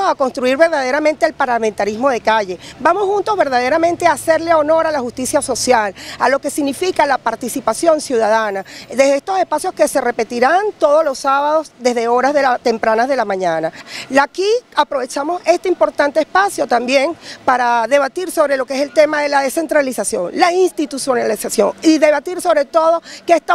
a construir verdaderamente el parlamentarismo de calle. Vamos juntos verdaderamente a hacerle honor a la justicia social, a lo que significa la participación ciudadana, desde estos espacios que se repetirán todos los sábados desde horas de la, tempranas de la mañana. Aquí aprovechamos este importante espacio también para debatir sobre lo que es el tema de la descentralización, la institucionalización y debatir sobre todo qué está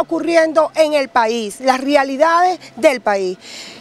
ocurriendo en el país, las realidades del país.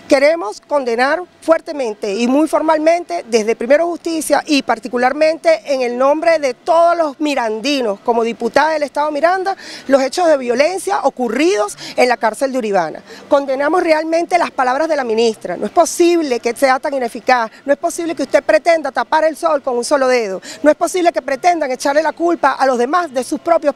Queremos condenar fuertemente y muy formalmente desde Primero Justicia y particularmente en el nombre de todos los mirandinos, como diputada del Estado Miranda, los hechos de violencia ocurridos en la cárcel de Uribana. Condenamos realmente las palabras de la ministra. No es posible que sea tan ineficaz, no es posible que usted pretenda tapar el sol con un solo dedo, no es posible que pretendan echarle la culpa a los demás de sus propios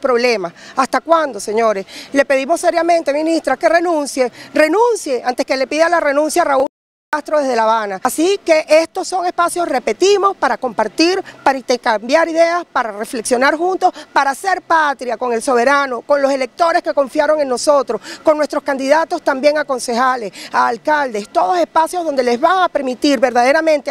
problemas. ¿Hasta cuándo, señores? Le pedimos seriamente, ministra, que renuncie, renuncie antes que le pida la renuncia Raúl Castro desde La Habana. Así que estos son espacios, repetimos, para compartir, para intercambiar ideas, para reflexionar juntos, para hacer patria con el soberano, con los electores que confiaron en nosotros, con nuestros candidatos también a concejales, a alcaldes, todos espacios donde les van a permitir verdaderamente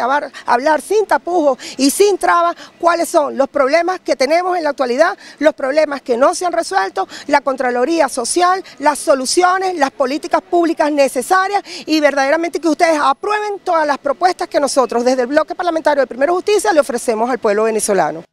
hablar, sin tapujos y sin trabas cuáles son los problemas que tenemos en la actualidad, los problemas que no se han resuelto, la Contraloría Social, las soluciones, las políticas públicas necesarias y verdaderamente que ustedes aprueben todas las propuestas que nosotros desde el bloque parlamentario de Primero Justicia le ofrecemos al pueblo venezolano.